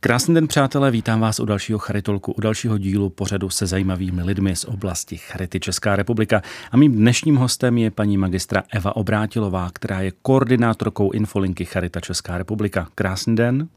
Krásný den, přátelé, vítám vás u dalšího Charitolku, u dalšího dílu pořadu se zajímavými lidmi z oblasti Charity Česká republika. A mým dnešním hostem je paní magistra Eva Obrátilová, která je koordinátorkou Infolinky Charita Česká republika. Krásný den.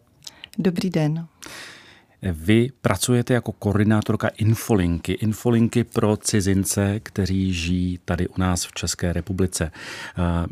Dobrý den. Vy pracujete jako koordinátorka Infolinky. Infolinky pro cizince, kteří žijí tady u nás v České republice.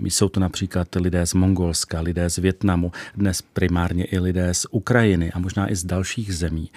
Jsou to například lidé z Mongolska, lidé z Větnamu, dnes primárně i lidé z Ukrajiny a možná i z dalších zemí.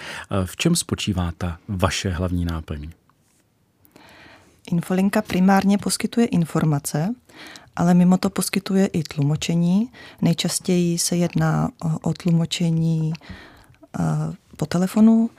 V čem spočívá ta vaše hlavní náplň? Infolinka primárně poskytuje informace, ale mimo to poskytuje i tlumočení. Nejčastěji se jedná o tlumočení po telefonu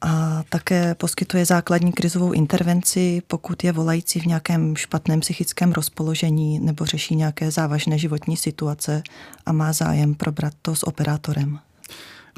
a také poskytuje základní krizovou intervenci, pokud je volající v nějakém špatném psychickém rozpoložení nebo řeší nějaké závažné životní situace a má zájem probrat to s operátorem.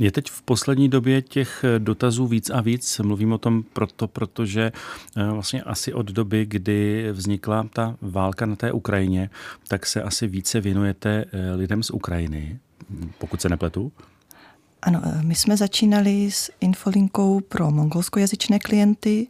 Je teď v poslední době těch dotazů víc a víc. Mluvím o tom proto, protože eh, vlastně asi od doby, kdy vznikla ta válka na té Ukrajině, tak se asi více věnujete eh, lidem z Ukrajiny, pokud se nepletu. Ano, eh, my jsme začínali s infolinkou pro mongolskojazyčné klienty,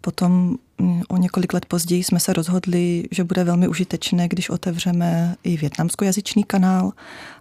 potom mm, o několik let později jsme se rozhodli, že bude velmi užitečné, když otevřeme i větnamskojazyčný kanál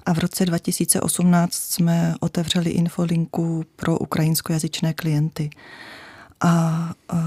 a v roce 2018 jsme otevřeli infolinku pro ukrajinskojazyčné klienty. A eh,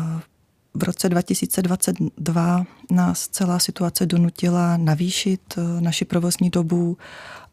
v roce 2022 nás celá situace donutila navýšit eh, naši provozní dobu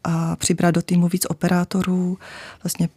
a přibrat do týmu víc operátorů, vlastně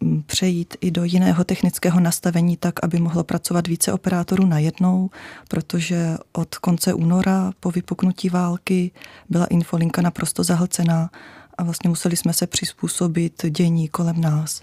mm, přejít i do jiného technického nastavení tak, aby mohlo pracovat více operátorů najednou, protože od konce února po vypuknutí války byla infolinka naprosto zahlcená a vlastně museli jsme se přizpůsobit dění kolem nás.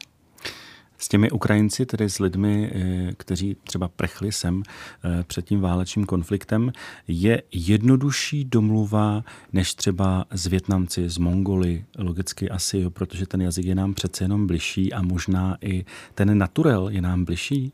S těmi Ukrajinci, tedy s lidmi, eh, kteří třeba prechli sem eh, před tím válečným konfliktem, je jednodušší domluva než třeba s Větnamci, z Mongoly, logicky asi, jo, protože ten jazyk je nám přece jenom bližší a možná i ten naturel je nám bližší?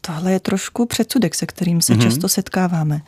Tohle je trošku předsudek, se kterým se mm-hmm. často setkáváme.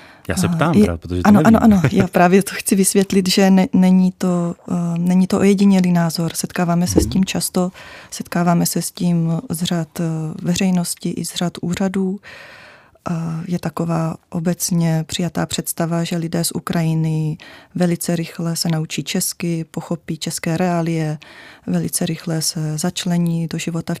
Já se ptám, je, protože to ano, nevím. ano, ano, já právě to chci vysvětlit, že ne, není, to, uh, není to ojedinělý názor. Setkáváme se hmm. s tím často, setkáváme se s tím z řad uh, veřejnosti i z řad úřadů. Uh, je taková obecně přijatá představa, že lidé z Ukrajiny velice rychle se naučí česky, pochopí české reálie, velice rychle se začlení do života v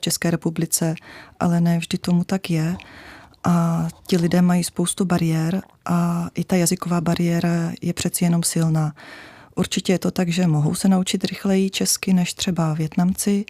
České republice, ale ne vždy tomu tak je a ti lidé mají spoustu bariér a i ta jazyková bariéra je přeci jenom silná. Určitě je to tak, že mohou se naučit rychleji česky než třeba Větnamci,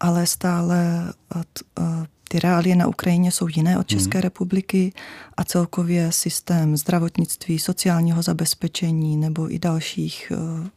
ale stále ty reálie na Ukrajině jsou jiné od České hmm. republiky a celkově systém zdravotnictví, sociálního zabezpečení nebo i dalších eh,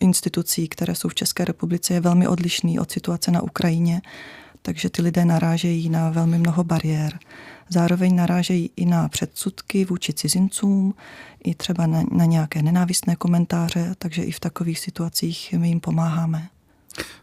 institucí, které jsou v České republice, je velmi odlišný od situace na Ukrajině, takže ty lidé narážejí na velmi mnoho bariér. Zároveň narážejí i na předsudky vůči cizincům, i třeba na, na nějaké nenávistné komentáře, takže i v takových situacích my jim pomáháme.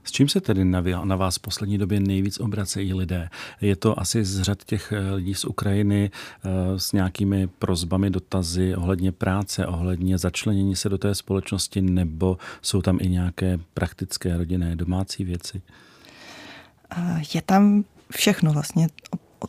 S čím se tedy na, na vás v poslední době nejvíc obracejí lidé? Je to asi z řad těch eh, lidí z Ukrajiny eh, s nějakými prozbami, dotazy ohledně práce, ohledně začlenění se do té společnosti, nebo jsou tam i nějaké praktické rodinné domácí věci? Je tam všechno vlastně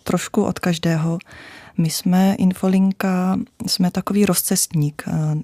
trošku od každého. My jsme Infolinka, jsme takový rozcestník.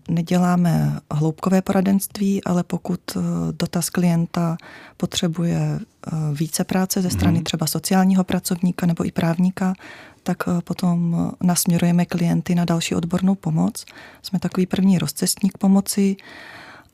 Neděláme hloubkové poradenství, ale pokud eh, dotaz klienta potřebuje eh, více práce ze strany mhm. třeba sociálního pracovníka nebo i právníka, tak potom nasměrujeme klienty na další odbornou pomoc. Jsme takový první rozcestník pomoci.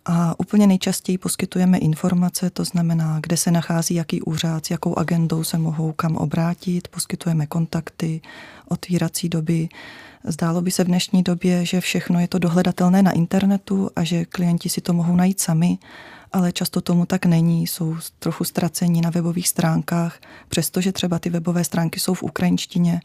A úplně nejčastěji poskytujeme informace, to znamená, kde se nachází jaký úřad, s jakou agendou se mohou kam obrátit, poskytujeme kontakty, otvírací doby. Zdálo by se v dnešní době, že všechno je to dohledatelné na internetu a že klienti si to mohou najít sami, ale často tomu tak není, jsou trochu ztracení na webových stránkách, přestože třeba ty webové stránky jsou v ukrajinštině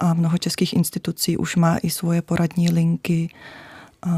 a mnoho českých institucí už má i svoje poradní linky,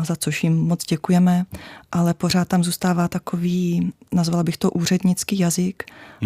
za což jim moc děkujeme, ale pořád tam zůstává takový, nazvala bych to úřednický jazyk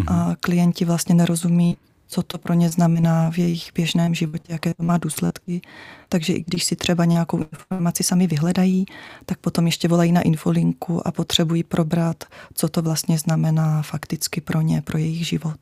a mhm. klienti vlastně nerozumí, co to pro ně znamená v jejich běžném životě, jaké to má důsledky. Takže i když si třeba nějakou informaci sami vyhledají, tak potom ještě volají na infolinku a potřebují probrat, co to vlastně znamená fakticky pro ně, pro jejich život.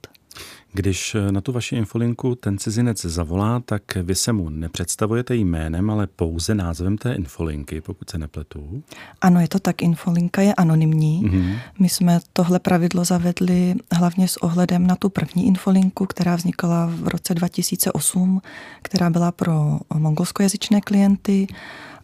Když na tu vaši infolinku ten cizinec zavolá, tak vy se mu nepředstavujete jménem, ale pouze názvem té infolinky, pokud se nepletu. Ano, je to tak. Infolinka je anonymní. Mm-hmm. My jsme tohle pravidlo zavedli hlavně s ohledem na tu první infolinku, která vznikala v roce 2008, která byla pro mongolskojazyčné klienty.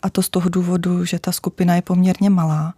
A to z toho důvodu, že ta skupina je poměrně malá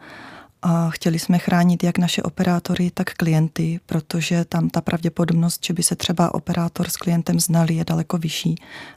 a chtěli jsme chránit jak naše operátory, tak klienty, protože tam ta pravděpodobnost, že by se třeba operátor s klientem znali, je daleko vyšší,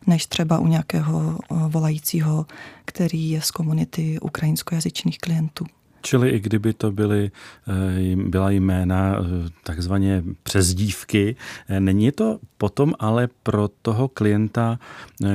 než třeba u nějakého volajícího, který je z komunity ukrajinskojazyčných klientů. Čili i kdyby to byly, eh, byla jména eh, takzvaně přezdívky, eh, není to potom ale pro toho klienta,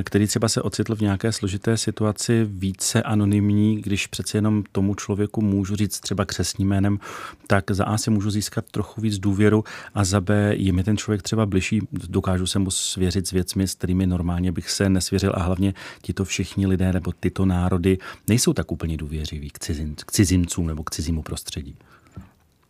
který třeba se ocitl v nějaké složité situaci, více anonymní, když přece jenom tomu člověku můžu říct třeba křesním jménem, tak za A si můžu získat trochu víc důvěru a za B je mi ten člověk třeba bližší, dokážu se mu svěřit s věcmi, s kterými normálně bych se nesvěřil a hlavně tito všichni lidé nebo tyto národy nejsou tak úplně důvěřiví k, cizin, k cizincům cizincům nebo k cizímu prostředí.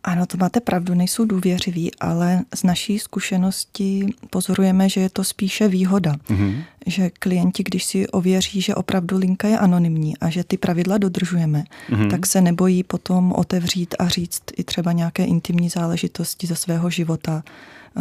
Ano, to máte pravdu, nejsou důvěřiví, ale z naší zkušenosti pozorujeme, že je to spíše výhoda. Mm-hmm. Že klienti, když si ověří, že opravdu linka je anonymní a že ty pravidla dodržujeme, mm-hmm. tak se nebojí potom otevřít a říct i třeba nějaké intimní záležitosti ze svého života.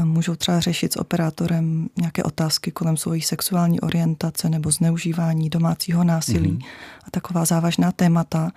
Můžou třeba řešit s operátorem nějaké otázky kolem svojí sexuální orientace nebo zneužívání domácího násilí mm-hmm. a taková závažná témata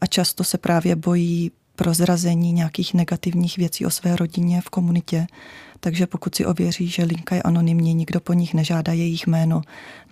a často se právě bojí prozrazení nějakých negativních věcí o své rodině v komunitě. Takže pokud si ověří, že linka je anonymní, nikdo po nich nežádá jejich jméno,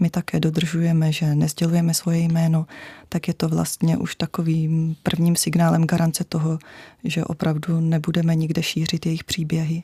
my také dodržujeme, že nezdělujeme svoje jméno, tak je to vlastně už takovým prvním signálem garance toho, že opravdu nebudeme nikde šířit jejich příběhy.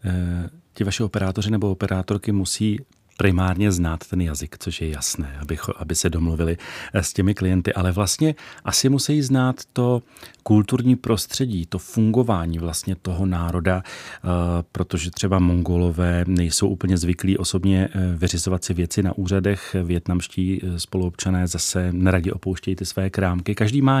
E, ti vaši operátoři nebo operátorky musí primárně znát ten jazyk, což je jasné, aby, aby se domluvili eh, s těmi klienty, ale vlastně asi musí znát to kulturní prostředí, to fungování vlastně toho národa, eh, protože třeba mongolové nejsou úplně zvyklí osobně eh, vyřizovat si věci na úřadech, větnamští spoluobčané zase neradi opouštějí ty své krámky. Každý má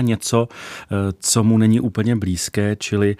něco, co mu není úplně blízké, čili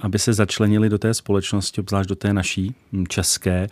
aby se začlenili do té společnosti, obzvlášť do té naší hm, české,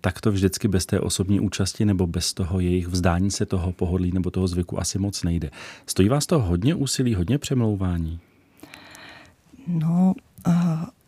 tak to vždycky bez té osobní účasti nebo bez toho jejich vzdání se toho pohodlí nebo toho zvyku asi moc nejde. Stojí vás to hodně úsilí, hodně přemlouvání? No, uh,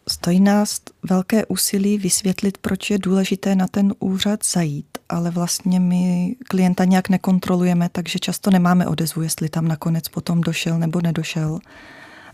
stojí nás velké úsilí vysvětlit, proč je důležité na ten úřad zajít, ale vlastně my klienta nějak nekontrolujeme, takže často nemáme odezvu, jestli tam nakonec potom došel nebo nedošel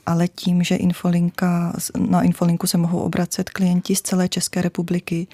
ale tím, že infolinka, na infolinku se mohou obracet klienti z celé České republiky,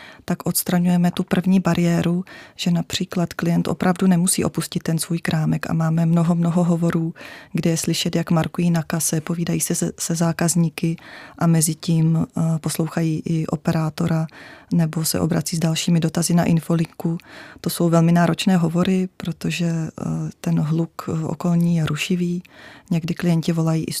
tak odstraňujeme tu první bariéru, že například klient opravdu nemusí opustit ten svůj krámek a máme mnoho, mnoho hovorů, kde je slyšet, jak markují na kase, povídají se se, se zákazníky a mezi tím uh, poslouchají i operátora nebo se obrací s dalšími dotazy na infolinku. To jsou velmi náročné hovory, protože uh, ten hluk okolní je rušivý. Někdy klienti volají i z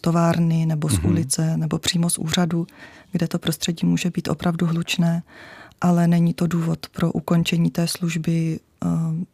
továrny nebo z mm-hmm. ulice nebo přímo z úřadu, kde to prostředí může být opravdu hlučné ale není to důvod pro ukončení té služby. Eh,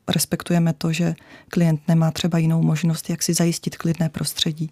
respektujeme to, že klient nemá třeba jinou možnost, jak si zajistit klidné prostředí.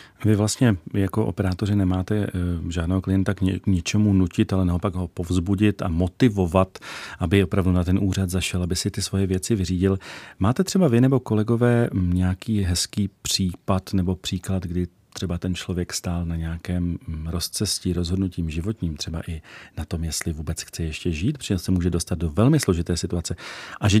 Vy vlastně jako operátoři nemáte eh, žádného klienta k ničemu nutit, ale naopak ho povzbudit a motivovat, aby opravdu na ten úřad zašel, aby si ty svoje věci vyřídil. Máte třeba vy nebo kolegové nějaký hezký případ nebo příklad, kdy třeba ten člověk stál na nějakém mm, rozcestí rozhodnutím životním, třeba i na tom, jestli vůbec chce ještě žít, protože se může dostat do velmi složité situace. A že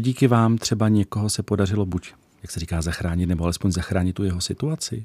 díky vám třeba někoho se podařilo buď, jak se říká, zachránit, nebo alespoň zachránit tu jeho situaci?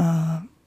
Uh,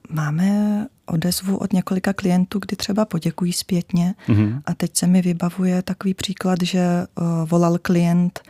máme odezvu od několika klientů, kdy třeba poděkují zpětně. Uh-huh. A teď se mi vybavuje takový příklad, že uh, volal klient,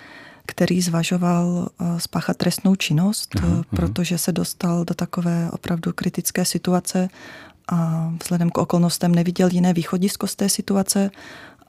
který zvažoval eh, spáchat trestnou činnost, aha, aha. protože se dostal do takové opravdu kritické situace a vzhledem k okolnostem neviděl jiné východisko z té situace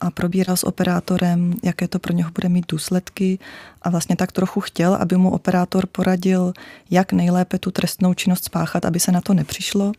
a probíral s operátorem, jaké to pro něho bude mít důsledky a vlastně tak trochu chtěl, aby mu operátor poradil, jak nejlépe tu trestnou činnost spáchat, aby se na to nepřišlo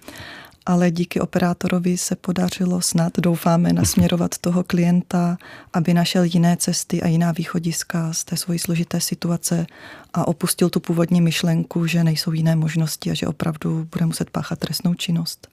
ale díky operátorovi se podařilo snad, doufáme, nasměrovat toho klienta, aby našel jiné cesty a jiná východiska z té svojí složité situace a opustil tu původní myšlenku, že nejsou jiné možnosti a že opravdu bude muset páchat trestnou činnost.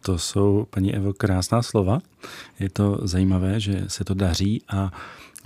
To jsou, paní Evo, krásná slova. Je to zajímavé, že se to daří a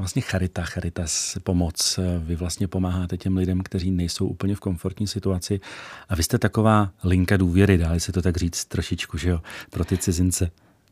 vlastně charita, charitas, pomoc. Vy vlastně pomáháte těm lidem, kteří nejsou úplně v komfortní situaci a vy jste taková linka důvěry, dá se to tak říct trošičku, že jo, pro ty cizince.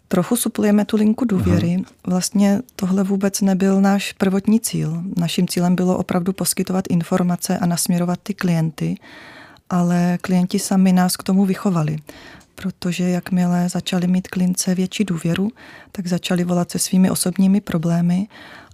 Trochu suplujeme tu linku důvěry. Aha. Vlastně tohle vůbec nebyl náš prvotní cíl. Naším cílem bylo opravdu poskytovat informace a nasměrovat ty klienty, ale klienti sami nás k tomu vychovali protože jakmile začali mít klince větší důvěru, tak začali volat se svými osobními problémy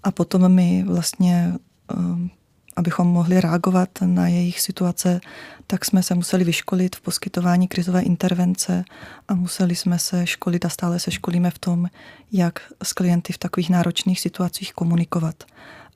a potom my vlastně, ehm, abychom mohli reagovat na jejich situace, tak jsme se museli vyškolit v poskytování krizové intervence a museli jsme se školit a stále se školíme v tom, jak s klienty v takových náročných situacích komunikovat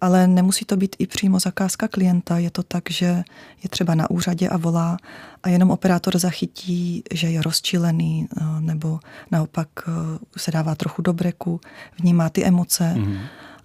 ale nemusí to být i přímo zakázka klienta. Je to tak, že je třeba na úřadě a volá a jenom operátor zachytí, že je rozčilený eh, nebo naopak eh, se dává trochu do breku, vnímá ty emoce. Mm-hmm.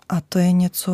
A to je něco,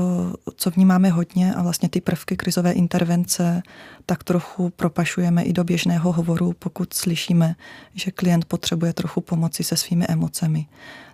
co vnímáme hodně a vlastně ty prvky krizové intervence tak trochu propašujeme i do běžného hovoru, pokud slyšíme, že klient potřebuje trochu pomoci se svými emocemi.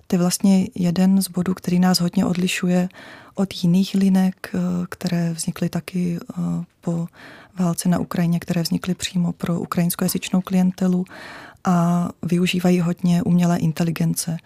To je vlastně jeden z bodů, který nás hodně odlišuje od jiných linek, eh, které vznikly taky eh, po válce na Ukrajině, které vznikly přímo pro ukrajinskojazyčnou klientelu a využívají hodně umělé inteligence.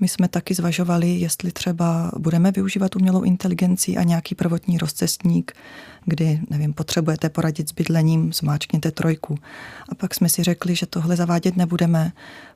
My jsme taky zvažovali, jestli třeba budeme využívat umělou inteligenci a nějaký prvotní rozcestník, kdy, nevím, potřebujete poradit s bydlením, zmáčkněte trojku. A pak jsme si řekli, že tohle zavádět nebudeme,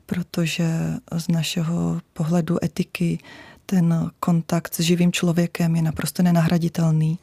protože z našeho pohledu etiky ten kontakt s živým člověkem je naprosto nenahraditelný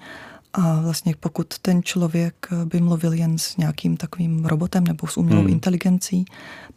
a vlastně pokud ten člověk by mluvil jen s nějakým takovým robotem nebo s umělou hmm. inteligencí,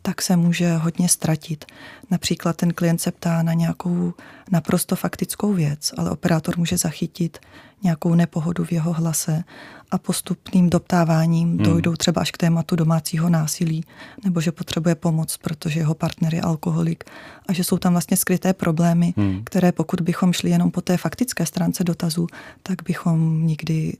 tak se může hodně ztratit. Například ten klient se ptá na nějakou naprosto faktickou věc, ale operátor může zachytit nějakou nepohodu v jeho hlase a postupným doptáváním hmm. dojdou třeba až k tématu domácího násilí, nebo že potřebuje pomoc, protože jeho partner je alkoholik a že jsou tam vlastně skryté problémy, hmm. které pokud bychom šli jenom po té faktické stránce dotazu, tak bychom nikdy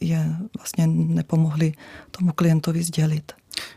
je vlastně nepomohli tomu klientovi sdělit.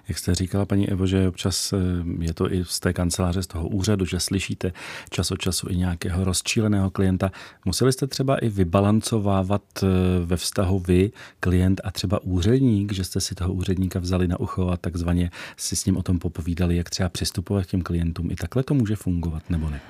Jak jste říkala, paní Evo, že občas eh, je to i z té kanceláře, z toho úřadu, že slyšíte čas od času i nějakého rozčíleného klienta. Museli jste třeba i vybalancovávat eh, ve vztahu vy, klient a třeba úředník, že jste si toho úředníka vzali na ucho a takzvaně si s ním o tom popovídali, jak třeba přistupovat k těm klientům. I takhle to může fungovat, nebo ne?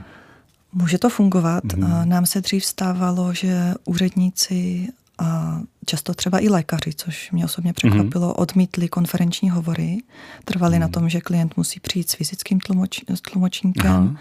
Může to fungovat. Mm. Nám se dřív stávalo, že úředníci a často třeba i lékaři, což mě osobně překvapilo, mm-hmm. odmítli konferenční hovory, trvali mm. na tom, že klient musí přijít s fyzickým tlumoč, tlumočníkem. Aha.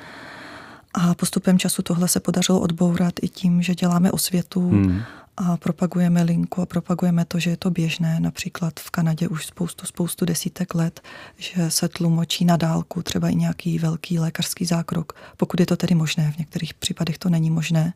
A postupem času tohle se podařilo odbourat i tím, že děláme osvětu mm. a propagujeme linku a propagujeme to, že je to běžné. Například v Kanadě už spoustu, spoustu desítek let, že se tlumočí na dálku třeba i nějaký velký lékařský zákrok, pokud je to tedy možné. V některých případech to není možné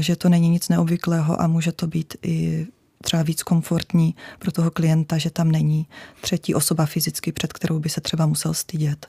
že to není nic neobvyklého a může to být i třeba víc komfortní pro toho klienta, že tam není třetí osoba fyzicky, před kterou by se třeba musel stydět.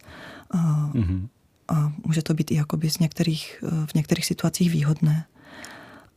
A, mm-hmm. a může to být i jakoby z některých, v některých situacích výhodné.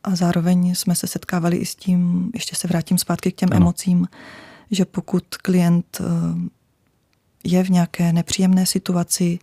A zároveň jsme se setkávali i s tím, ještě se vrátím zpátky k těm ano. emocím, že pokud klient eh, je v nějaké nepříjemné situaci,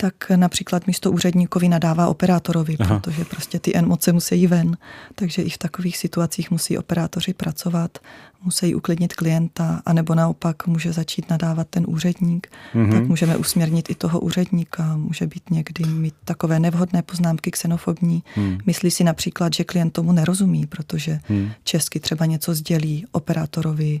tak například místo úředníkovi nadává operátorovi, Aha. protože prostě ty emoce musí ven. Takže i v takových situacích musí operátoři pracovat, musí uklidnit klienta, anebo naopak může začít nadávat ten úředník. Mm-hmm. Tak můžeme usměrnit i toho úředníka. Může být někdy mít takové nevhodné poznámky xenofobní. Mm. Myslí si například, že klient tomu nerozumí, protože mm. česky třeba něco sdělí operátorovi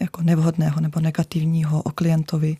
jako nevhodného nebo negativního o klientovi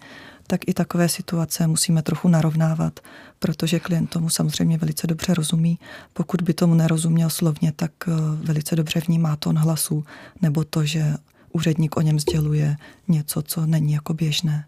tak i takové situace musíme trochu narovnávat, protože klient tomu samozřejmě velice dobře rozumí. Pokud by tomu nerozuměl slovně, tak eh, velice dobře vnímá tón hlasu nebo to, že úředník o něm sděluje něco, co není jako běžné.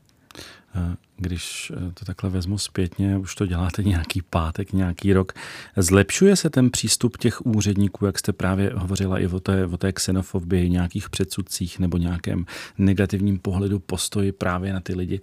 Když to takhle vezmu zpětně, už to děláte nějaký pátek, nějaký rok, zlepšuje se ten přístup těch úředníků, jak jste právě hovořila i o té, o té xenofobii, nějakých předsudcích nebo nějakém negativním pohledu postoji právě na ty lidi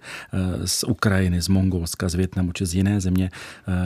z Ukrajiny, z Mongolska, z Větnamu či z jiné země.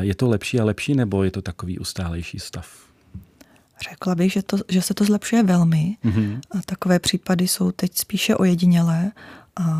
Je to lepší a lepší nebo je to takový ustálejší stav? Řekla bych, že, to, že se to zlepšuje velmi. Mm-hmm. A takové případy jsou teď spíše ojedinělé.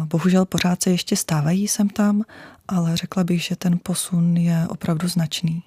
Bohužel pořád se ještě stávají sem tam, ale řekla bych, že ten posun je opravdu značný.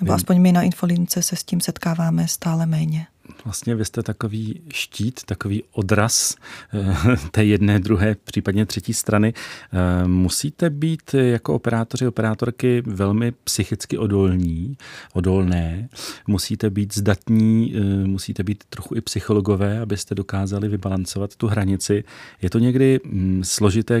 Nebo aspoň my na Infolince se s tím setkáváme stále méně vlastně vy jste takový štít, takový odraz eh, té jedné, druhé, případně třetí strany. Eh, musíte být jako operátoři, operátorky velmi psychicky odolní, odolné, musíte být zdatní, eh, musíte být trochu i psychologové, abyste dokázali vybalancovat tu hranici. Je to někdy mm, složité,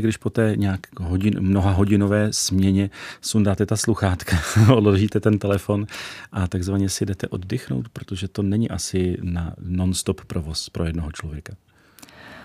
když po té nějak hodin, mnoha hodinové směně sundáte ta sluchátka, odložíte ten telefon a takzvaně si jdete oddychnout, protože to není asi na non-stop provoz pro jednoho člověka?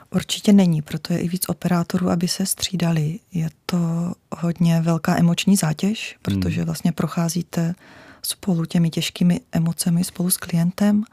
Určitě není, proto je i víc operátorů, aby se střídali. Je to hodně velká emoční zátěž, protože hmm. vlastně procházíte spolu těmi těžkými emocemi spolu s klientem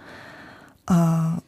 a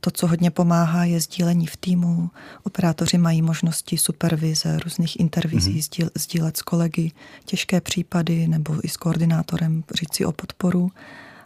to, co hodně pomáhá, je sdílení v týmu. Operátoři mají možnosti supervize, různých intervizí, mm-hmm. sdílet s kolegy těžké případy nebo i s koordinátorem říct si o podporu.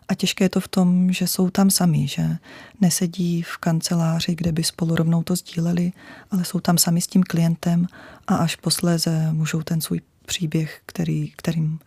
A těžké je to v tom, že jsou tam sami, že nesedí v kanceláři, kde by spolu rovnou to sdíleli, ale jsou tam sami s tím klientem a až posléze můžou ten svůj příběh, který, kterým,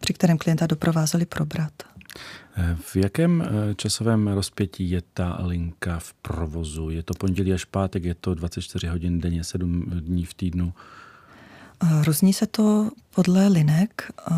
při kterém klienta doprovázeli, probrat. V jakém eh, časovém rozpětí je ta linka v provozu? Je to pondělí až pátek, je to 24 hodin denně, 7 dní v týdnu? Různí se to podle linek. Eh,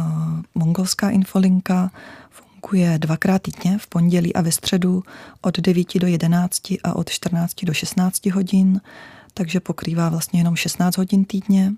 mongolská infolinka funguje dvakrát týdně, v pondělí a ve středu od 9 do 11 a od 14 do 16 hodin, takže pokrývá vlastně jenom 16 hodin týdně,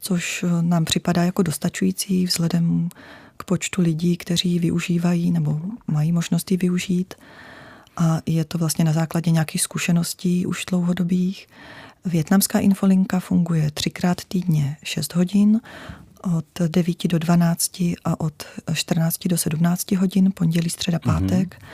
což nám připadá jako dostačující vzhledem k počtu lidí, kteří využívají nebo mají možnost ji využít. A je to vlastně na základě nějakých zkušeností už dlouhodobých. Větnamská infolinka funguje třikrát týdně 6 hodin od 9 do 12 a od 14 do 17 hodin, pondělí, středa, mhm. pátek. Mm-hmm.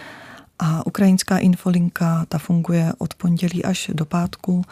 A ukrajinská infolinka, ta funguje od pondělí až do pátku,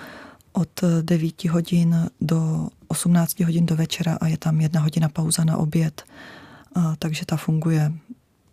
od 9 hodin do 18 hodin do večera a je tam jedna hodina pauza na oběd. A, takže ta funguje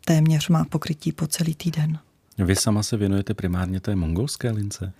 téměř, má pokrytí po celý týden. Vy sama se věnujete primárně té mongolské lince?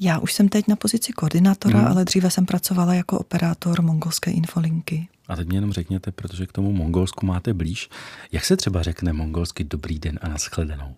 Já už jsem teď na pozici koordinátora, mm. ale dříve jsem pracovala jako operátor mongolské infolinky. A teď mě jenom řekněte, protože k tomu Mongolsku máte blíž, jak se třeba řekne mongolsky dobrý den a nashledanou?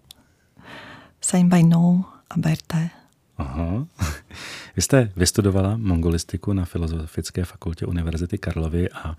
Sain bai no a berte. Aha. Vy jste vystudovala mongolistiku na Filozofické fakultě Univerzity Karlovy a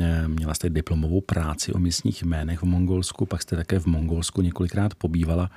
e, měla jste diplomovou práci o místních jménech v Mongolsku, pak jste také v Mongolsku několikrát pobývala.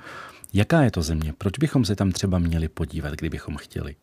Jaká je to země? Proč bychom se tam třeba měli podívat, kdybychom chtěli?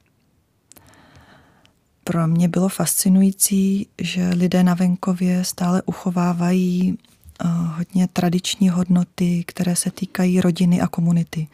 Pro mě bylo fascinující, že lidé na venkově stále uchovávají eh, hodně tradiční hodnoty, které se týkají rodiny a komunity.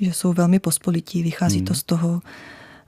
Že jsou velmi pospolití, vychází hmm. to z toho,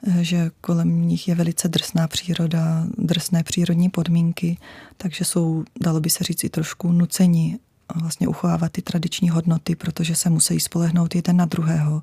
eh, že kolem nich je velice drsná příroda, drsné přírodní podmínky, takže jsou, dalo by se říct, i trošku nuceni vlastně uchovávat ty tradiční hodnoty, protože se musí spolehnout jeden na druhého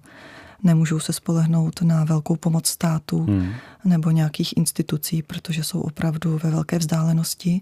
nemůžou se spolehnout na velkou pomoc státu hmm. nebo nějakých institucí, protože jsou opravdu ve velké vzdálenosti,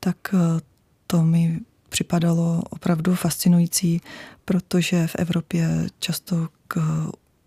tak eh, to mi připadalo opravdu fascinující, protože v Evropě často k,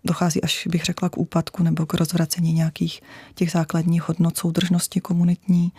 dochází až, bych řekla, k úpadku nebo k rozvracení nějakých těch základních hodnot soudržnosti komunitní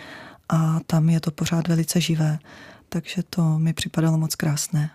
a tam je to pořád velice živé. Takže to mi připadalo moc krásné.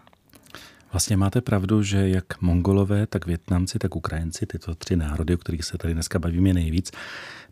Vlastně máte pravdu, že jak Mongolové, tak Větnamci, tak Ukrajinci, tyto tři národy, o kterých se tady dneska bavíme nejvíc,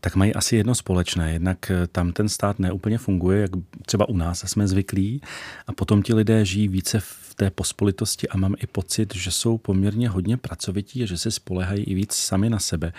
tak mají asi jedno společné. Jednak eh, tam ten stát neúplně funguje, jak třeba u nás jsme zvyklí, a potom ti lidé žijí více v té pospolitosti a mám i pocit, že jsou poměrně hodně pracovití a že se spolehají i víc sami na sebe.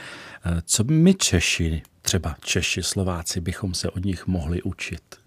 Eh, co my Češi, třeba Češi, Slováci, bychom se od nich mohli učit?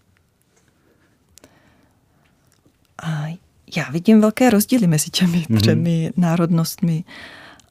Já vidím velké rozdíly mezi těmi mm-hmm. třemi národnostmi.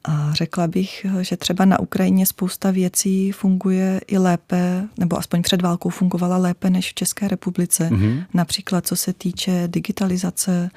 A řekla bych, že třeba na Ukrajině spousta věcí funguje i lépe, nebo aspoň před válkou fungovala lépe než v České republice. Mm-hmm. Například co se týče digitalizace,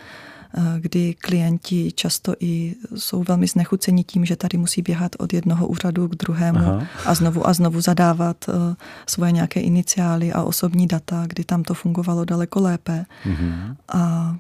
eh, kdy klienti často i jsou velmi znechuceni tím, že tady musí běhat od jednoho úřadu k druhému Aha. a znovu a znovu zadávat eh, svoje nějaké iniciály a osobní data, kdy tam to fungovalo daleko lépe. Mm-hmm. A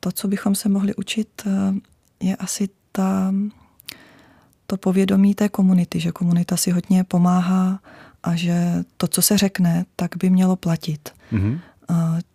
to, co bychom se mohli učit, eh, je asi ta, to povědomí té komunity, že komunita si hodně pomáhá a že to, co se řekne, tak by mělo platit. Mm-hmm.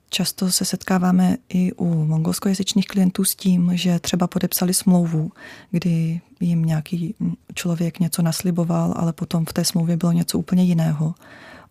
Často se setkáváme i u mongolskojazyčných klientů s tím, že třeba podepsali smlouvu, kdy jim nějaký člověk něco nasliboval, ale potom v té smlouvě bylo něco úplně jiného.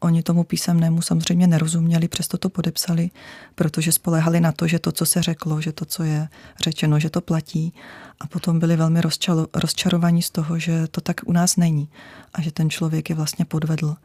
Oni tomu písemnému samozřejmě nerozuměli, přesto to podepsali, protože spolehali na to, že to, co se řeklo, že to, co je řečeno, že to platí. A potom byli velmi rozčalo, rozčarovaní z toho, že to tak u nás není a že ten člověk je vlastně podvedl.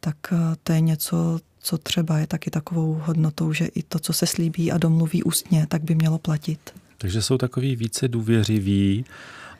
Tak eh, to je něco, co třeba je taky takovou hodnotou, že i to, co se slíbí a domluví ústně, tak by mělo platit. Takže jsou takový více důvěřiví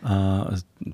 a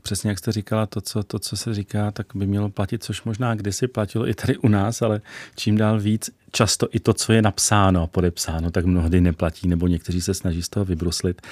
přesně jak jste říkala, to co, to, co se říká, tak by mělo platit, což možná kdysi platilo i tady u nás, ale čím dál víc, často i to, co je napsáno a podepsáno, tak mnohdy neplatí, nebo někteří se snaží z toho vybruslit.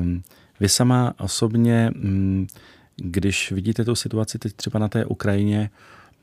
Um, vy sama osobně, um, když vidíte tu situaci teď třeba na té Ukrajině,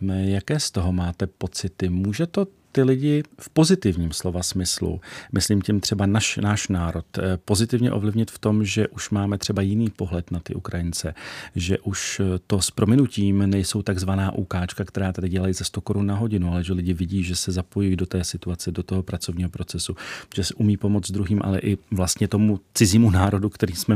jaké z toho máte pocity? Může to ty lidi v pozitivním slova smyslu, myslím tím třeba naš, náš národ, eh, pozitivně ovlivnit v tom, že už máme třeba jiný pohled na ty Ukrajince, že už eh, to s prominutím nejsou takzvaná ukáčka, která tady dělají za 100 korun na hodinu, ale že lidi vidí, že se zapojí do té situace, do toho pracovního procesu, že se umí pomoct druhým, ale i vlastně tomu cizímu národu, který jsme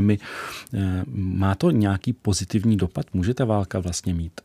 my. Eh, má to nějaký pozitivní dopad? Může ta válka vlastně mít?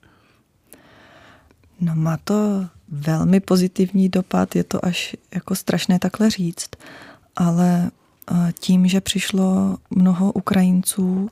No má to velmi pozitivní dopad, je to až jako strašné takhle říct, ale tím, že přišlo mnoho Ukrajinců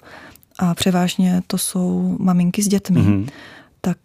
a převážně to jsou maminky s dětmi, mm-hmm. tak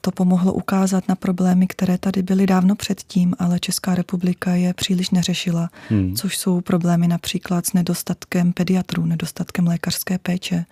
to pomohlo ukázat na problémy, které tady byly dávno předtím, ale Česká republika je příliš neřešila, mm. což jsou problémy například s nedostatkem pediatrů, nedostatkem lékařské péče,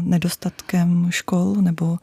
nedostatkem škol nebo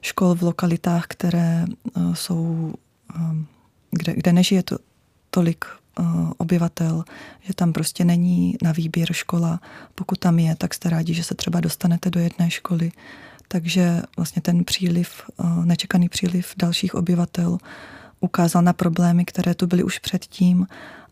škol v lokalitách, které eh, jsou, eh, kde, kde nežije to, tolik eh, obyvatel, že tam prostě není na výběr škola. Pokud tam je, tak jste rádi, že se třeba dostanete do jedné školy. Takže vlastně ten příliv, nečekaný příliv dalších obyvatel ukázal na problémy, které tu byly už předtím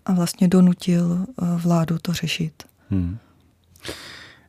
a vlastně donutil vládu to řešit. Hmm.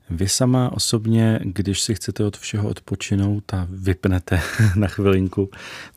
Vy sama osobně, když si chcete od všeho odpočinout a vypnete na chvilinku,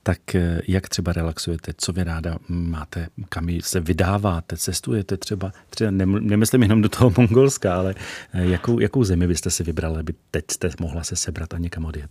tak eh, jak třeba relaxujete? Co vy ráda máte? Kam se vydáváte? Cestujete třeba? třeba nemyslím jenom do toho Mongolska, ale eh, jakou, jakou zemi byste si vybrali, aby teď jste mohla se sebrat a někam odjet?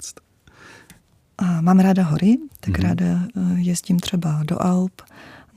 Mám ráda hory, tak mm-hmm. ráda eh, jezdím třeba do Alp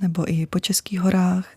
nebo i po Českých horách.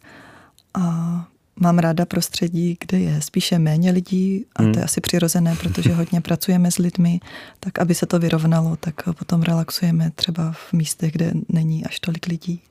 A mám ráda prostředí, kde je spíše méně lidí a hmm. to je asi přirozené, protože hodně pracujeme s lidmi, tak aby se to vyrovnalo, tak potom relaxujeme třeba v místech, kde není až tolik lidí.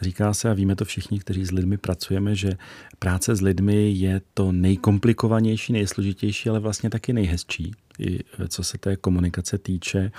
Říká se, a víme to všichni, kteří s lidmi pracujeme, že práce s lidmi je to nejkomplikovanější, nejsložitější, ale vlastně taky nejhezčí, i co se té komunikace týče.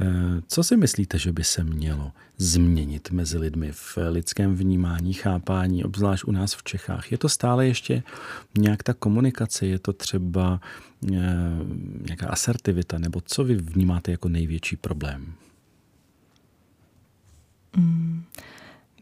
Eh, co si myslíte, že by se mělo změnit mezi lidmi v lidském vnímání, chápání, obzvlášť u nás v Čechách? Je to stále ještě nějak ta komunikace? Je to třeba eh, nějaká asertivita? Nebo co vy vnímáte jako největší problém? Mm.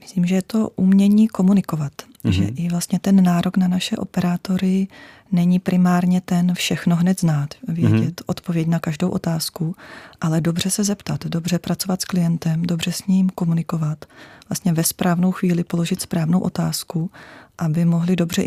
Myslím, že je to umění komunikovat. Mm-hmm. Že i vlastně ten nárok na naše operátory není primárně ten všechno hned znát, vědět mm-hmm. odpověď na každou otázku, ale dobře se zeptat, dobře pracovat s klientem, dobře s ním komunikovat, vlastně ve správnou chvíli položit správnou otázku, aby mohli dobře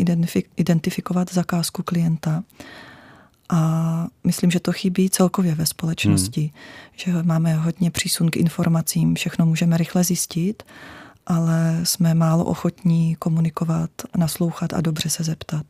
identifikovat zakázku klienta. A myslím, že to chybí celkově ve společnosti, hmm. že máme hodně přísun k informacím, všechno můžeme rychle zjistit ale jsme málo ochotní komunikovat, naslouchat a dobře se zeptat.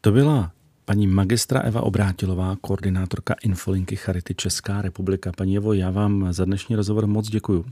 To byla paní magistra Eva Obrátilová, koordinátorka Infolinky Charity Česká republika. Paní Evo, já vám za dnešní rozhovor moc děkuju.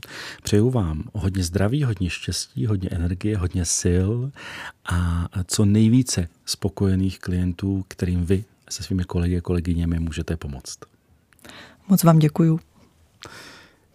Přeju vám hodně zdraví, hodně štěstí, hodně energie, hodně sil a co nejvíce spokojených klientů, kterým vy se svými kolegy a kolegyněmi můžete pomoct. Moc vám děkuju.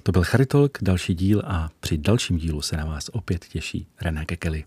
To byl Charitolk, další díl a při dalším dílu se na vás opět těší René Kekely.